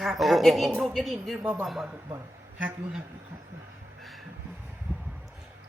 ครับโอ้ครับโอ้อย่าดินโอ้ลูกอย่าดินอย่าบ่บ่บ่ลูกบ่หักอยู่หักอยู่หักอยู่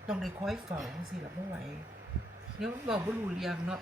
ต้องได้คอยเฝ้าจังซี่ล่ะบ่ไหวเดี๋ยวมันเว้าบ่รู้เรื่องเนาะ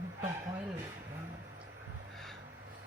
มันต้องคอยเลย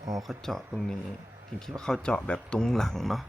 อ๋อเขาเจาะตรงนี้ถึงคิดว่าเขาเจาะแบบตรงหลังเนาะ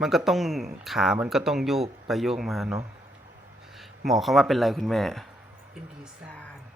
มันก็ต้องขามันก็ต้องโยกไปโยกมาเนาะหมอเขาว่าเป็นไรคุณแม่ เป็นดีไซน์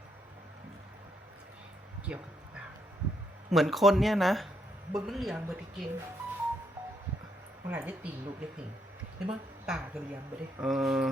เกี่ยวกับปากเหมือนคนเนี่ยนะ เบิ่งมันเหลียงเบิดที่เก่งเมื่อไหร่ได้ตีลูกได้ตีนี่มันตาก็เหลียงเบิดเด้เออ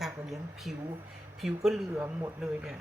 ตาก็เหลียงผิว ผิวก็เหลืองหมดเลยเนี่ย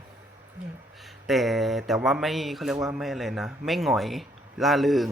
เนี่ยแต่แต่ว่าไม่เขาเรียกว่าไม่อะไรนะ ไม่หงอยล่าเริง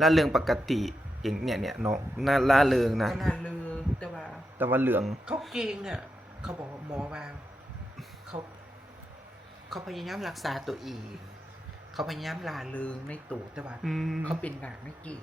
ล่าเริงปกติอย่างเนี่ยเนี่ยเนาะน่าล่าเริงนะ ขนาดเลยแต่ว่า แต่ว่าเหลือง เขาเก่งเนี่ยเขาบอกว่าหมอว่าเขา เขาพยายามรักษาตัวเอง เขาพยายามลาเริงในตัวแต่ว่าอืมเขาเป็นหนักไม่เก่ง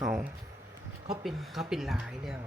เอาเขาเป็นเขาเป็นหลายแล้ว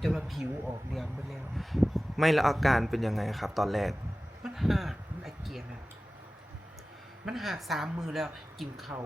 จนว่าผิวออกเหลืองไปแล้ว ไม่แล้วอาการเป็นยังไงครับ ตอนแรก มันหักมันอาเกียนอะมันหักสามมือแล้ว กินเขาว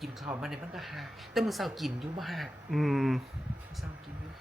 กินเขาวมาเนี่ยมันก็หักแต่มือเสาร์กินอยู่บ่หักอืม มือเสาร์กินอยู่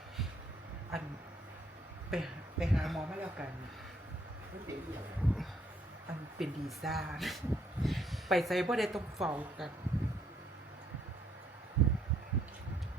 อันไปหาไปหาหมอมาแล้วกันอั นเป็นดีซ่าไปใส่บ่ได้ต้องเฝ้ากัน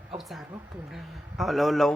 เอาจานมาปรุงได้เอาแล้วแล้ว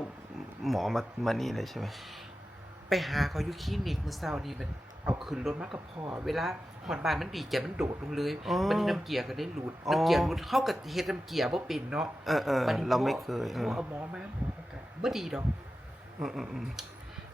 หมอมามานี่เลยใช่ไหมไปหาเขาอยู่คลินิกเมื่อเช้านี่มันเอาขึ้นรถมากับพ่อเวลาหอนบานมันดีใจมันโดดลงเลยอ๋อ มันนี่น้ำเกียร์ก็ได้หลุดอ๋อน้ำเกียร์หลุดเข้ากับเฮ็ดน้ำเกียร์บ่เป็นเนาะเออเออบัดนี้เราไม่เคยเอพ่ออเอาหมอมาหมอเขาก็บ่ดีดอก อืมอืมอืม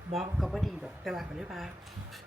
หมอก็บ่ดีดอกแต่ว่าก็เลยว่า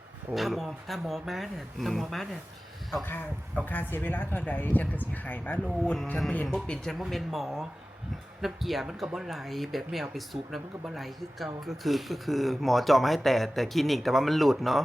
โอ้ ถ้าหมอถ้าหมอมาเนี่ยอืมถ้าหมอมาเนี่ยเอาค่าเอาค่าเสียเวลาเท่าใดฉันก็สิใหายมาโลดอืมฉันบ่เห็นบ่เป็นฉันบ่แม่นหมอ น้ำเกียร์มันก็บ่ไหลแบบแมวไปซุปนะมันก็บ่ไหลคือเก่าก็คือก็คือหมอเจาะมาให้แต่แต่คลินิกแต่ว่ามันหลุดเนาะ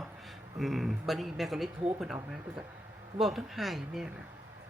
อืมบัดนี้แม่ก็เลยโทรเพิ่นเอามาเพิ่นก็บอกทั้งหายแม่น่ะ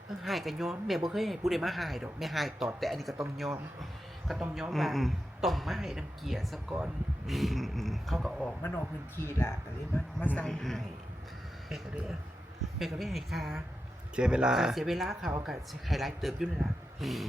ทั้งหายก็ยอมแม่บ่เคยให้ผู้ใดมาหายดอกแม่หายตอดแต่อันนี้ก็ต้องยอม ก็ต้องยอมอืมว่าอืมต้องมาให้น้ำเกลียร์ซะก่อนอืมอืมอืม เขาก็ออกมานอกพื้นที่ละก็เลยมามาใส่อืมให้แม่ก็เลยเอาแม่ก็เลยให้ค่าเสียเวลาค่าเสียเวลาเขาก็ไฮไลท์เติบอยู่นั่นล่ะอืม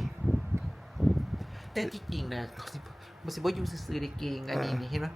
แต่ที่จริงนะเขาสิบ่สิบ่อยู่ซื่อๆได้เก่งอันนี้อ่า นี่เห็นไหม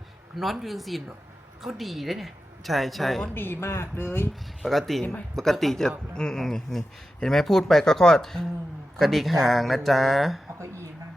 นอนอยู่จังซี่เนาะเขาดีเด้เนี่ยใช่ใช่นอนดีมากเลย ปกติเห็นไหมปกติจะเปิดประกอบอืมอืมนี่นี่เห็นไหมพูดไปก็ก็เออกระดิกหางนะจ๊ะ เอาเก้าอี้นั่ง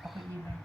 เอาเก้าอี้นั่ง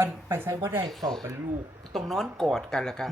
อันไปไซบ่ได้เฝ้ากันลูกต้องนอนกอดกันแล้วกัน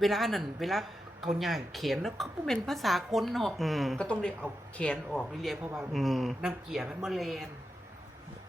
เวลานั้นเวลาเขาใหญ่แขนแล้วเขาบ่เป็นภาษาคนเนาะอืมก็ต้องได้เอาแขนออกเรียกเพราะว่าอืมน้ำเกลียมันมาแลน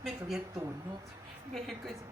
แม่ก็เรียนตูนเนาะแม่ก็สิ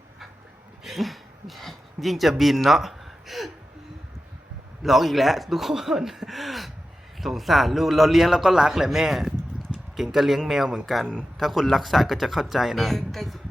ยิ่งจะบินเนาะร้องอีกแล้วทุกคน สงสารลูกเราเลี้ยงเราก็รักแหละแม่ เก่งก็เลี้ยงแมวเหมือนกัน ถ้าคนรักสัตว์ก็จะเข้าใจแม่นะ ใกล้สิไปแล้ว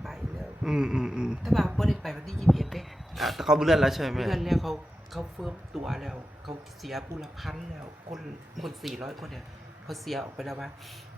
อืมอืมอืมถ้าบ่าบ่ได้ไปวันที่ยี่สิบเอ็ดเด้อะแต่เขาเลื่อนแล้วใช่ไหมแม่เพื่อนแล้วเขาเขาเฟิร์มตัวแล้ว เขาเสียผู้ละพันแล้ว คนคนสี่ร้อยคนเนี่ยเขาเสียออกไปแล้วว่า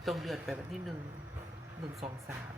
ต้องเลื่อนไปวันที่หนึ่งหนึ่งสองสาม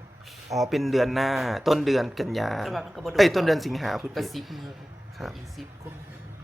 อ๋อเป็นเดือนหน้าต้นเดือนกันยาแต่ว่ามันก็บ่โดเอ้ยต้นเดือนสิงหาพูดกผิระด ซิบมือครับ อีกสิบคน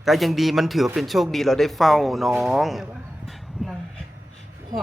ก็ยังดีมันถือว่าเป็นโชคดีเราได้เฝ้าน้อง แต่ว่าเราพ่อ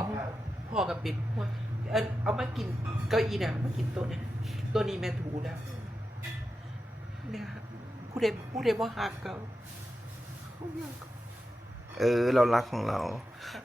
พ่อกับปิดพ่อ เอาเอามากินเก้าอี้เนี่ยมากินตัวเนี่ยตัวนี้แม่ถูแล้วเนี่ยผู้ใดผู้ใดบ่หักเขาเขาอยากเออ เรารักของเรา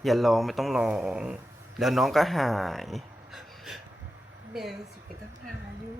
อย่าร้องไม่ต้องร้องแล้วน้องก็หายแม่สิไปทำงานอยู่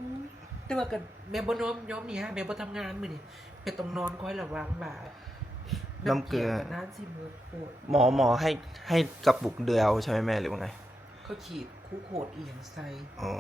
แต่ว่ากันแม่บ่น้อมยอมนี่ฮะแม่บ่ทำงานมื้อนี้แม่ต้องนอนคอยระวังบาดน้ำเกลือน้ำสิมือปวดหมอหมอให้ให้กระปุกเดียวใช่ไหมแม่หรือว่าไงเขาฉีด คู่โคดอีหยังใส่อ๋อ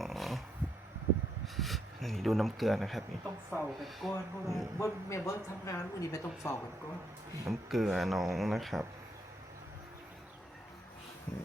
นี่ดูน้ำเกลือนะครับนี่ ต้องเฝ้ากันก่อนเพราะว่าบ่แม่บ่ทำงานมื้อนี้แม่ต้องเฝ้ากันก่อนน้ำเกลือน้องนะครับ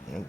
นี่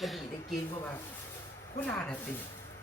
จะดีได้เกณฑ์เพราะว่าเวลาน่ะเป็น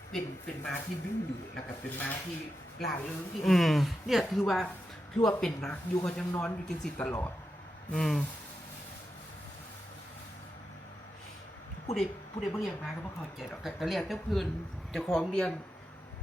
เป็นเป็นม้าที่ดื้อแล้วก็เป็นม้าที่ล่าเริงที่อืมเนี่ยถือว่าถือว่าเป็นนักอยู่เขาจังนอนอยู่จังสิตลอด อืม ผู้ใดผู้ใดบ่เลี้ยงมาก็บ่เข้าใจดอกก็ก็เลี้ยงแต่เพิ่นเจ้าของเลี้ยง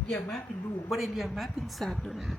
เลี้ยงมาเป็นลูกบ่ได้เลี้ยงมาเป็นสัตว์นั่นน่ะ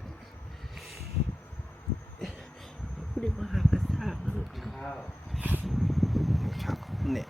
ผู้ใดมาหากระซ่างนะลูกครับเนี่ย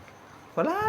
โคล่า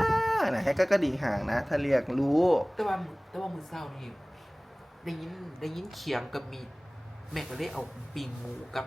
นะให้ก็กระดิ่งห่างนะ ถ้าเรียกรู้ แต่ว่ามื้อแต่ว่ามือเศร้านี่ได้ยินได้ยินเขียงกับมีดแม่ก็เลยเอาปิงหมูกับ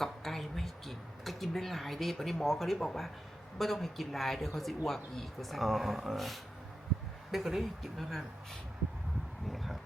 กับไก่ไม่กิน ก็กินได้หลายเด้ปนี้หมอเขาเลยบอกว่า ไม่ต้องให้กินหลายเดี๋ยวเขาสิอ้วกอีกก็สั่งอ๋อมาอ๋อแม่ก็เลยกินเท่านั้นนี่ครับ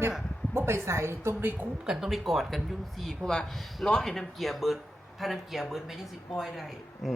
เนี่ยบ่ไปใส่ต้องได้คุ้มกันต้องได้กอดกันยุ่งซีเพราะว่าล้อให้น้ำเกียร์เบิดถ้าน้ำเกียร์เบิดแม่ยังสิปล่อยได้ อื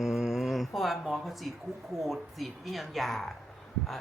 มเพราะว่าหมอเขาสีดคุกโคดสีดอีหยังยาอ่า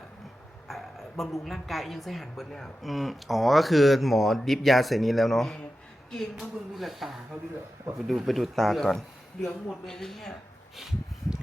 อ่าบำรุงร่างกายอีหยังใส่หันเบิดแล้วอืมอ๋อก็คือหมอดิฟยาเสร็จนี้แล้วเนาะแม่เก่งมาเบิ่งดูแลตาเขาดิเลยไปดูไปดูตาก่อน เหลืองหมดเลยนะเนี่ย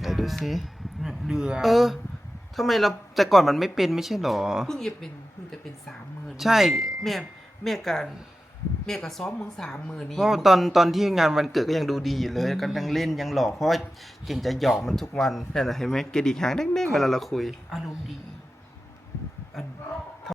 ไหนดูซิเดือเออทำไมเราแต่ก่อนมันไม่เป็นไม่ใช่หรอ เพิ่งจะเป็นเพิ่งจะเป็นสามหมื่นใช่ แม่แม่กันแม่ก็ซ้อมมึงสามหมื่นนี่เพราะตอนตอนที่งานวันเกิดก็ยังดูดีอยู่เลยก็ยังเล่นยังหลอกเพราะว่าเก่งจะหยอกมันทุกวันนั่นนะเห็นไหมเกระดิกหางเด้งๆเวลาเราคุย อารมณ์ดี